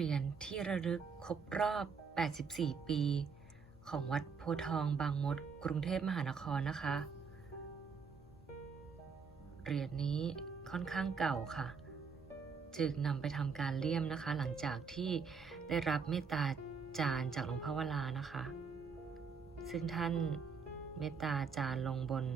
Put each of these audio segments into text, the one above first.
เหรียญที่ระลึกครบรอบ 84 ปี ของวัดโพทองบางมด กรุงเทพมหานครนะคะ เหรียญนี้ค่อนข้างเก่าค่ะ จึงนำไปทำการเลี่ยมนะคะ หลังจากที่ได้รับเมตตาจารย์จากหลวงพ่อวรานะคะ ซึ่งท่านเมตตาจารย์ลงบน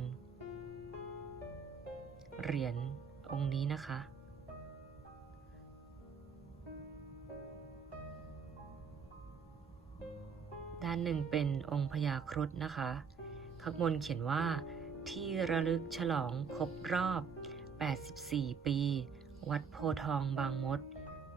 เหรียญองค์นี้นะคะานหนึ่งเป็นองค์พญาครุฑนะคะข้างบนเขียนว่า ที่ระลึกฉลองครบรอบ 84 ปี วัดโพธทองบางมด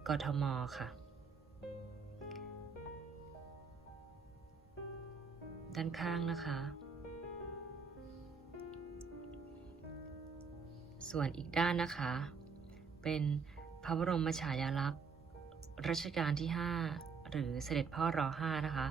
กทม ค่ะ ด้านข้างนะคะ ส่วนอีกด้านนะคะ เป็นพระบรมฉายาลักษณ์รัชกาลที่ 5 หรือเสด็จพ่อรอ5นะคะ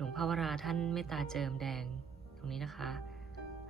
หลวงพ่อวราท่านเมตตาเจิมแดงตรงนี้นะคะ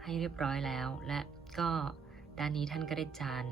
ให้เรียบร้อยแล้ว และก็ด้านนี้ท่านก็ได้จาน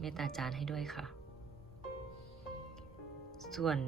เมตตาจานให้ด้วยค่ะ ส่วน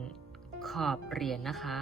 ขอบเหรียญนะคะ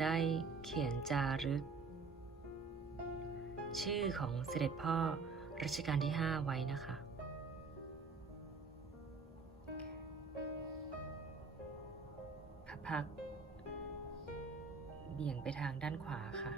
ได้เขียนจารึก ชื่อของเสด็จพ่อรัชกาลที่ 5 ไว้นะคะพระพักตร์ เบี่ยงไปทางด้านขวาค่ะ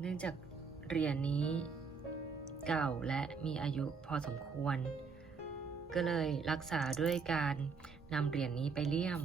เนื่องจากเหรียญนี้เก่าและมีอายุพอสมควร ก็เลยรักษาด้วยการนำเหรียญนี้ไปเลี่ยม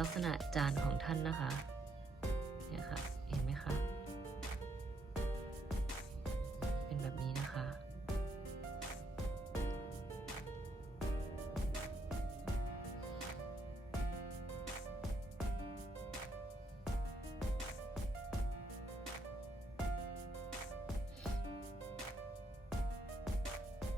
ลักษณะจานของท่านนะคะ